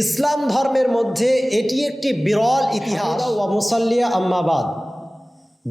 ইসলাম ধর্মের মধ্যে এটি একটি বিরল ইতিহাস। ওয়া মুসাল্লিয়া আম্মাবাদ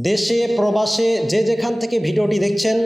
দেশে, প্রবাসে যে যেখান থেকে ভিডিওটি দেখছেন,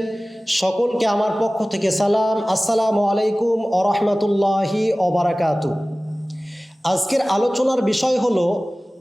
সকলকে আমার পক্ষ থেকে সালাম, আসসালামু আলাইকুম ও রহমতুল্লাহি অবরাকাতু আজকের আলোচনার বিষয় হলো,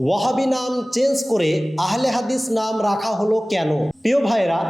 ওয়াহাবি নাম চেঞ্জ করে আহলে হাদিস নাম রাখা হলো কেন? প্রিয় ভাইরা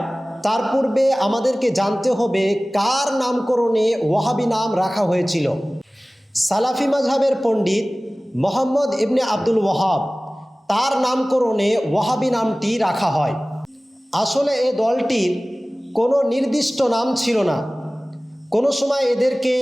তার পূর্বে আমাদেরকে জানতে হবে কার নামকরণে ওয়াহাবি নাম রাখা হয়েছিল। সালাফি মাজহাবের পণ্ডিত মোহাম্মদ ইবনে আব্দুল ওয়াহাব, তার নামকরণে ওয়াহাবি নামটি রাখা হয়। আসলে এ দলটির কোনো নির্দিষ্ট নাম ছিল না। কোনো সময় এদেরকে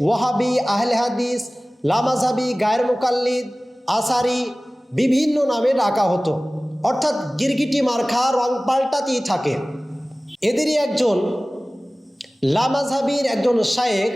ওয়াহাবি আহলে হাদিস লামাজাবি গায়ের মুকাল্লিদ আসারি বিভিন্ন নামে ডাকা হতো। অর্থাৎ গিরগিটি মার্খা, রং পাল্টাতেই থাকে। এদেরই একজন লামাজাবির একজন শায়েখ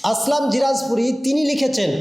असलम जिराजपुरी तिनी लिखेचन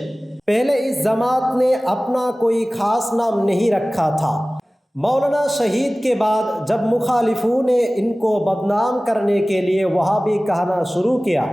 पहले इस जमात ने अपना कोई खास नाम नहीं रखा था मौलाना शहीद के बाद जब मुखालिफों ने इनको बदनाम करने के लिए वहाँ भी कहना शुरू किया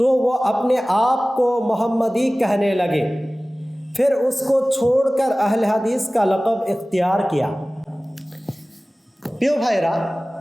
तो वो अपने आप को मोहम्मदी कहने लगे फिर उसको छोड़कर अहल हदीस का लक़ब इख्तियार किया প্রিয় ভাইরা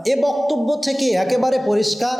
এ বক্তব্য থেকে একেবারে পরিষ্কার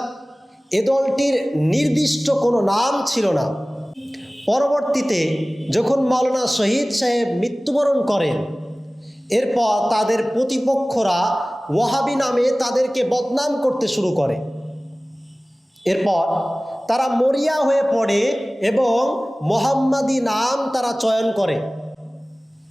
এ দলটির নির্দিষ্ট কোনো নাম ছিল না। পরবর্তীতে যখন মাওলানা শহীদ সাহেব মৃত্যুবরণ করেন, এরপর তাদের প্রতিপক্ষরা ওয়াহাবি নামে তাদেরকে বদনাম করতে শুরু করে। এরপর তারা মরিয়া হয়ে পড়ে এবং মোহাম্মদী নাম তারা চয়ন করে।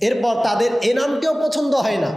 এরপর তাদের এ নামটিও পছন্দ হয় না।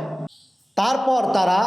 তারপর তারা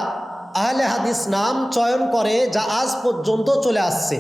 আহলে হাদিস নাম চয়ন করে যা আজ পর্যন্ত চলে আসছে।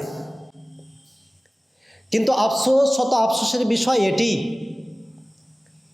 কিন্তু আফসোস, শত আফসোসের বিষয় এটি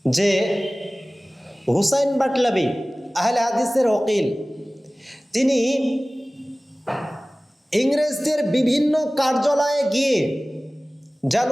যে হুসাইন বাটলাবি আহলে হাদিসের ওকিল তিনি ইংরেজদের বিভিন্ন কার্যালয়ে গিয়ে যেন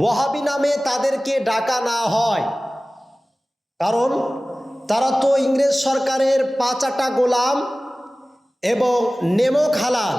ওয়াহাবি নামে তাদেরকে ডাকা না হয়। কারণ তারা তো ইংরেজ সরকারের পাঁচাটা গোলাম এবং নেমক হালাল।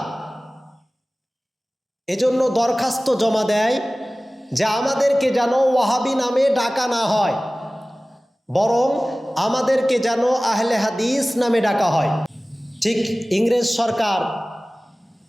এজন্য দরখাস্ত জমা দেয় যে আমাদেরকে যেন ওয়াহাবি নামে ডাকা না হয়, বরং আমাদেরকে যেন আহলে হাদিস নামে ডাকা হয়। ঠিক ইংরেজ সরকার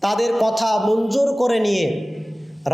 তাদের কথা মঞ্জুর করে নিয়ে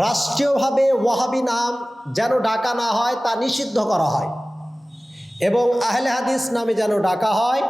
রাষ্ট্রীয়ভাবে ওয়াহাবি নাম যেন ডাকা না হয় তা নিষিদ্ধ করা হয়। এবং আহলে হাদিস নামে যেন ডাকা হয়,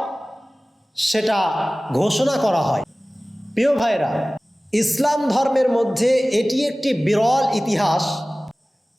সেটা ঘোষণা করা হয়। প্রিয় ভাইরা ইসলাম ধর্মের মধ্যে এটি একটি বিরল ইতিহাস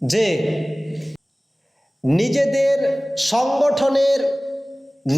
যে নিজেদের সংগঠনের,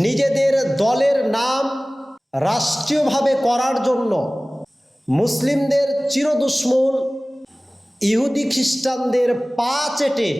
নিজেদের দলের নাম রাষ্ট্রীয়ভাবে করার জন্য মুসলিমদের চিরদুশ্মন, ইহুদি খ্রিস্টানদের পা চেটে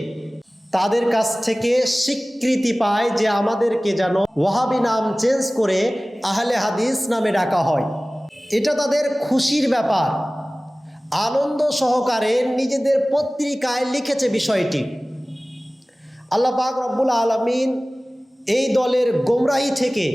তাদের কাছ থেকে স্বীকৃতি পায় যে আমাদেরকে যেন ওয়াহাবি নাম চেঞ্জ করে আহলে হাদিস নামে ডাকা হয়। এটা তাদের খুশির ব্যাপার। আনন্দ সহকারে নিজেদের পত্রিকায় লিখেছে বিষয়টি। আল্লাহ পাক রব্বুল আলমিন এই দলের গোমরাহি থেকে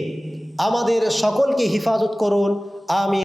আমাদের সকলকে হিফাজত করুন। আমি